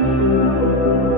うん。